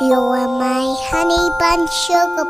You are my honey bun sugar